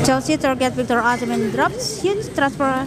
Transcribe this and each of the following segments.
Chelsea target Victor Osimhen drops huge transfer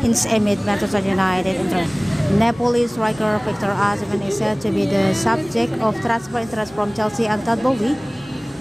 hints amid Manchester United interest. Napoli striker Victor Osimhen is said to be the subject of transfer interest from Chelsea and Todd.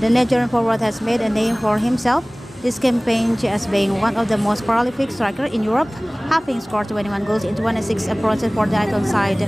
The Nigerian forward has made a name for himself this campaign as being one of the most prolific strikers in Europe, having scored 21 goals in 26 appearances for the icon side.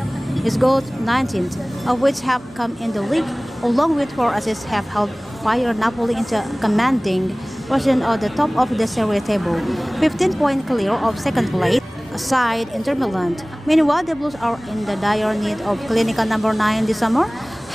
His goals, 19th, of which have come in the league, along with four assists, have helped fire Napoli into a commanding position at the top of the Serie table, 15 points clear of second place side Milan. Meanwhile, the Blues are in the dire need of clinical number 9 this summer,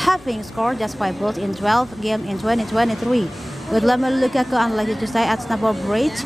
having scored just 5 goals in 12 games in 2023. With Romelu Lukaku unlikely to stay at Stamford Bridge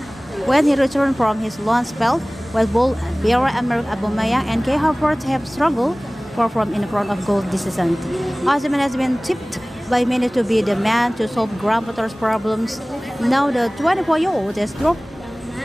when he returned from his loan spell, while both Pierre-Emerick Aubameyang and Kai Havertz have struggled far from in front of goal this season. Osimhen has been tipped by many to be the man to solve Graham Potter's problems. Now the 24-year-old has dropped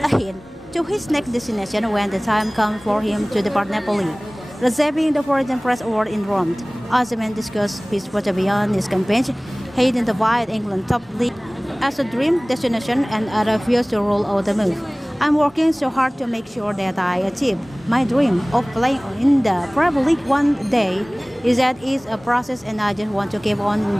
ahead to his next destination when the time comes for him to depart Napoli. Receiving the Foreign Press Award in Rome, Osimhen discussed his future beyond his campaign, the wide England top league as a dream destination and I refuse to rule out the move. I'm working so hard to make sure that I achieve my dream of playing in the Premier League one day. Is that is a process and I just want to keep on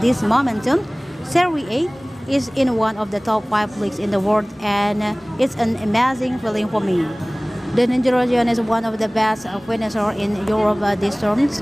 this momentum. Serie A is in one of the top five leagues in the world and it's an amazing feeling for me. The Nigerian is one of the best finishers in Europe uh, this terms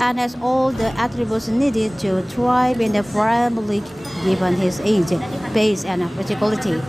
and has all the attributes needed to thrive in the Premier League given his age, pace and physicality.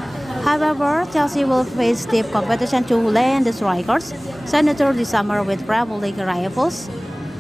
However, Chelsea will face stiff competition to land the strikers, Senator this summer with Premier League rivals.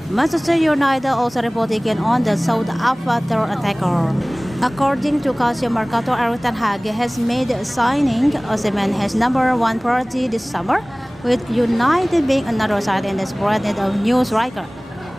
Manchester United also reporting on the South African attacker. According to Calcio Mercato, Erik ten Hag has made a signing Osimhen has number one priority this summer, with United being another side in the spread need of new striker.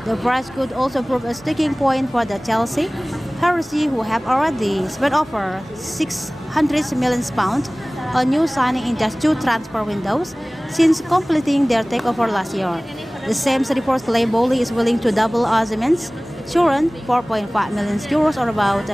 The price could also prove a sticking point for the Chelsea, Heresy, who have already spent over 600 million pounds, a new signing in just two transfer windows since completing their takeover last year. The same reports claim Boehly is willing to double Osimhen's current 4.5 million euros or about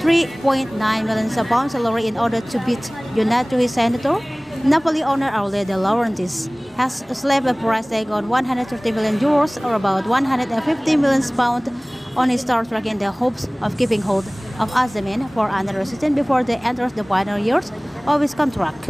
3.9 million pounds salary in order to beat United to senator. Napoli owner Aurelio De Laurentiis has slapped a price tag on 130 million euros or about 150 million pounds on his star track in the hopes of keeping hold of Osimhen for another season before they enter the final years of his contract.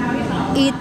It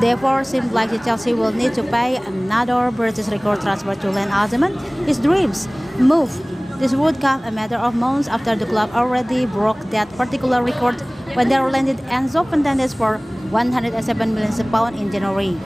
therefore seems like Chelsea will need to pay another British record transfer to land Osimhen his dreams move. This would come a matter of months after the club already broke that particular record when they landed Enzo Fernandez for 107 million pounds in January.